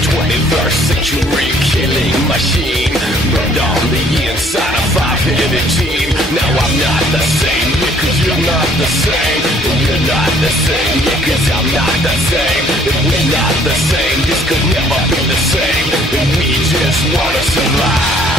21st century killing machine. But on the inside a five-headed team. Now I'm not the same because you're not the same. You're not the same because I'm not the same. If we're not the same, this could never be the same. And we just wanna survive.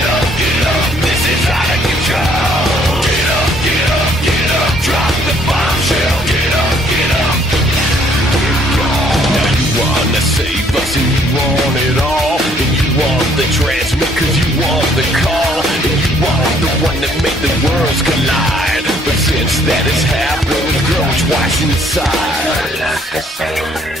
that has happened grow twice inside. You're not the same.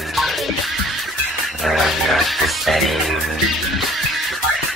You're not the same.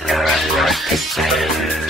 You're not the same.